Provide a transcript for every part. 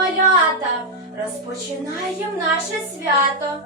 малята, розпочинаємо наше свято.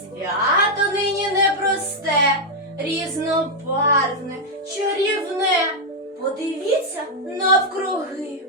Свято нині непросте, різнобарвне, чарівне. Подивіться навкруги,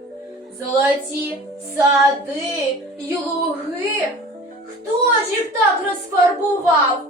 золоті сади й луги. Хто ж їх так розфарбував?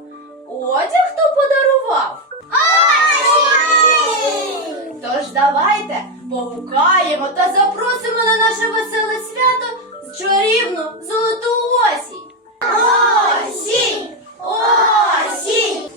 Одяг хто подарував? Тож давайте погукаємо та запросимо на наше веселе свято чарівну золоту осінь. Осінь! Осінь!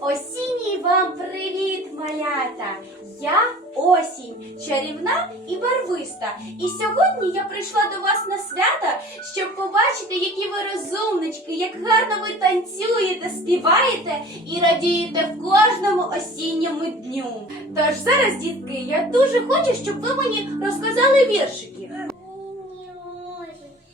Осінній вам привіт, малята! Я осінь, чарівна і барвиста. І сьогодні я прийшла до вас на свята, щоб побачити, які ви розумнички, як гарно ви танцюєте, співаєте і радієте в кожному осінньому дню. Тож зараз, дітки, я дуже хочу, щоб ви мені розказали віршики.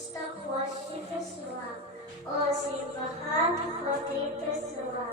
Листа хвості весела, осінь багато ходити села.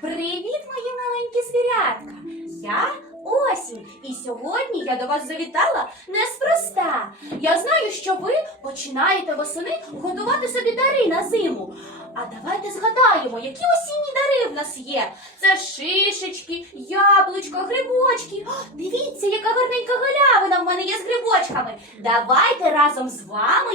Привіт, мої маленькі звірятка! Я осінь, і сьогодні я до вас завітала неспроста. Я знаю, що ви починаєте восени готувати собі дари на зиму. А давайте згадаємо, які осінні дари в нас є. Це шишечки, яблучка, грибочки. О, дивіться, яка гарненька галявина в мене є з грибочками. Давайте разом з вами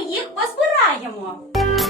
їх позбираємо.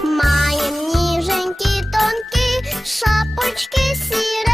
Маєм ніженькі тонкі, шапочки сіренькі,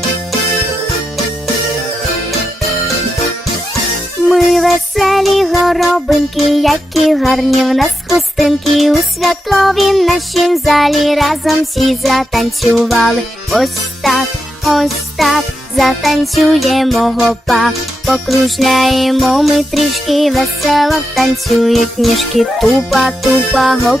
горобинки, які гарні в нас хустинки. У святловім нашім залі разом всі затанцювали. Ось так, ось так, затанцюємо гопа, покружляємо ми трішки весело, танцюють ніжки, тупа, тупа, гоп.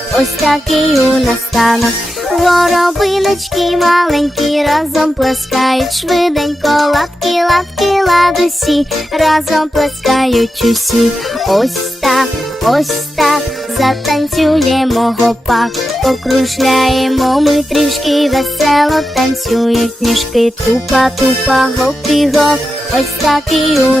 Ось такий у нас танок. Горобиночки маленькі разом плескають швиденько, лапки, лапки, ладусі, разом плескають усі. Ось так, ось так, затанцюємо гопак, покружляємо ми трішки весело, танцюють ніжки, тупа, тупа, гоки, гоп. Ось такий у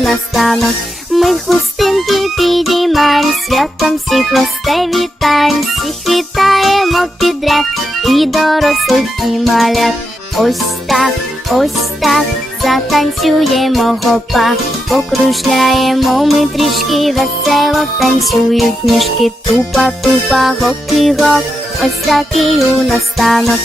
нас танок. Ми хустинки підіймаємо, святом всіх гостей вітаємо, всіх вітаємо підряд і дорослих, і малят. Ось так, ось так, затанцюємо гопа, покружляємо ми трішки весело, танцюють ніжки, тупа, тупа, гоки, гоп. Ось такий у нас танок.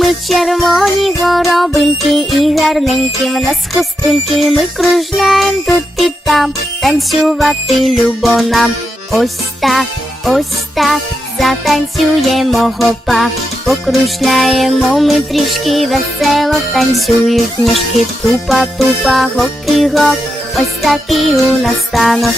Ми червоні горобинки і гарненькі в нас хустинки. Ми кружляємо тут і там, танцювати любо нам. Ось так, ось так, затанцюємо гопа, покружляємо ми трішки весело, танцюють ніжки, тупа, тупа, гоки, гоп. Ось такий у нас танок.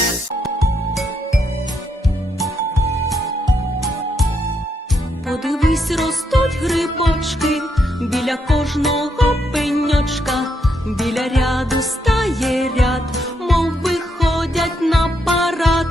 Біля кожного пеньочка, біля ряду стає ряд, мов виходять на парад.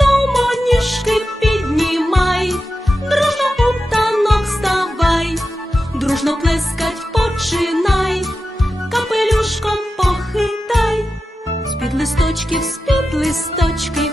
Дома ніжки піднімай, дружно у ставай, дружно плескать починай, капелюшком похитай, з-під листочків, з-під листочків,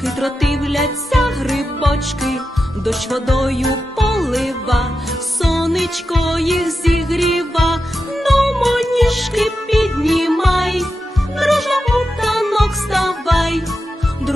хитро дивляться грибочки, дощ водою полива, сонечко їх зігріва,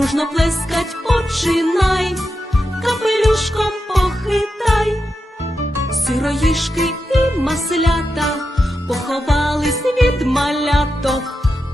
дружно плескать починай, капелюшком похитай. Сироїшки і маслята поховались від маляток,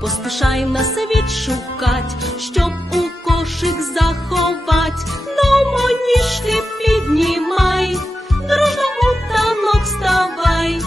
поспішай на світ шукать, щоб у кошик заховать, но ніжки піднімай, дружно танок вставай,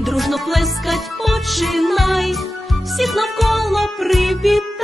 дружно плескать починай, всіх навколо привітай.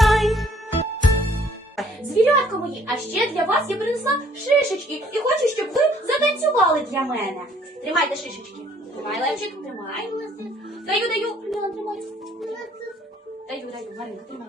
Звірятко мої, а ще для вас я принесла шишечки і хочу, щоб ви затанцювали для мене. Тримайте шишечки. Тримай, Левчик, тримай. Даю, даю. Мілан, тримай. Даю, даю. Маринка, тримай.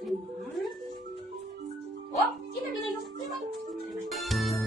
Тримай. О, і тобі даю. Тримай. Тримай.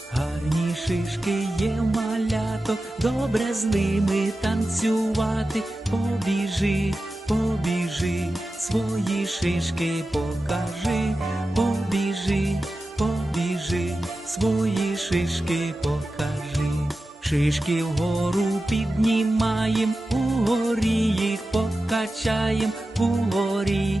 Гарні шишки є в маляток, добре з ними танцювати. Побіжи, побіжи, свої шишки покажи, побіжи, побіжи, свої шишки покажи. Шишки вгору піднімаєм, угорі їх покачаєм, угорі,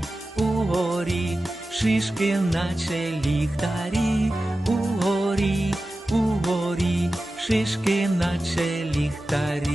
угорі, шишки наче ліхтарі, угорі, угорі, шишки наче ліхтарі.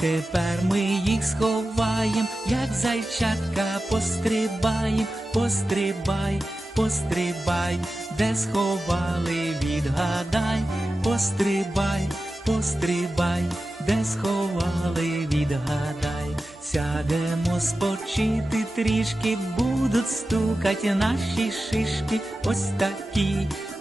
Тепер ми їх сховаєм, як зайчатка пострибаєм, пострибай, пострибай, де сховали, відгадай, пострибай, пострибай, де сховали, відгадай. Сядемо спочити трішки, будуть стукати наші шишки, ось такі,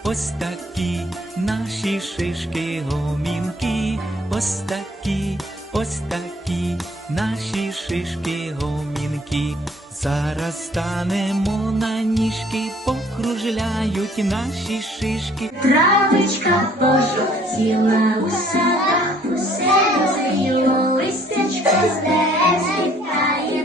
ось такі, наші шишки гомінки, ось такі, ось такі, наші шишки гомінки. Зараз станемо на ніжки, покружляють наші шишки. Травичка пожовтіла у усе дозріло листячко з дерев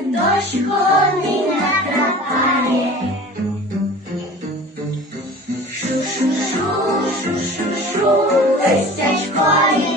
дощ холодний накрапає. Шу-шу-шу, шу-шу-шу, листячко літає.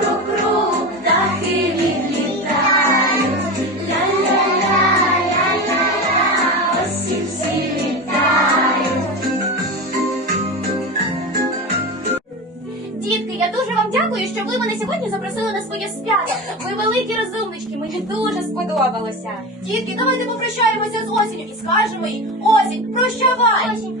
Дуже вам дякую, що ви мене сьогодні запросили на своє свято. Ви великі розумнички, мені дуже сподобалося. Дітки, давайте попрощаємося з осінню і скажемо їй осінь, прощавай! Осінь,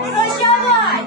прощавай!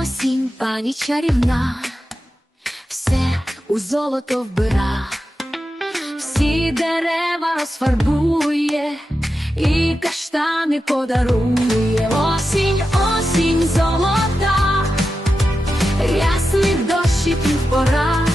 Осінь, пані чарівна, все у золото вбира, всі дерева розфарбує і каштани подарує. Осінь, осінь, золота, ясних дощиків пора,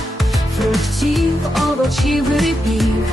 фруктів, овочів, грибів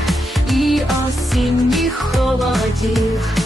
і осінніх холодів.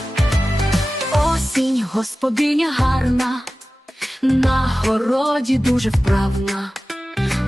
Осінь, господиня гарна на городі дуже вправна,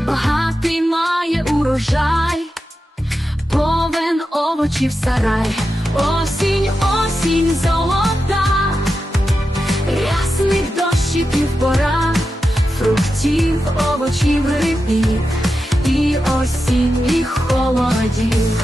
багатий має урожай, повен овочів сарай, осінь, осінь, золота, ясних дощиків пора, фруктів, овочів, грибів і осінніх холодів.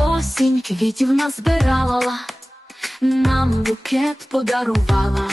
Осінь квітів назбирала, нам букет подарувала,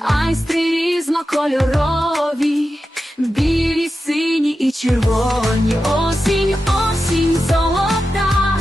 айстри різнокольорові, білі, сині і червоні. Осінь, осінь, золота,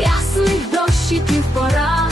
ясних дощиків пора,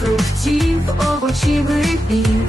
фруктів, овочів, грибів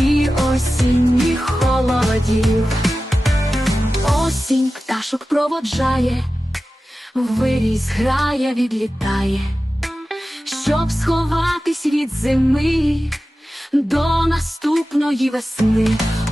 і осінніх холодів. Осінь пташок проводжає виріс грає, відлітає, щоб сховатись від зими до наступної весни.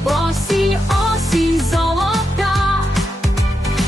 Осінь, осінь золота,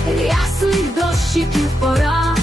рясних дощиків пора,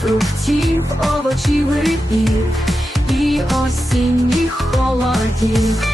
фруктів, овочів, грибів і холодів.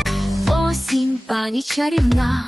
Осінь пані чарівна,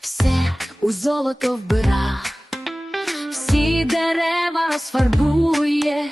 все у золото вбира, всі дерева розфарбує.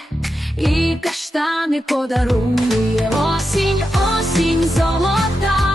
І каштани подарує. Осінь, осінь золота,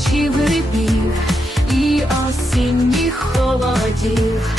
овочів, грибів і осінніх холодів.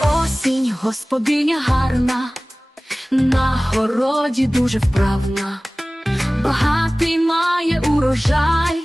Осінь господиня гарна, на городі дуже вправна, багатий має урожай,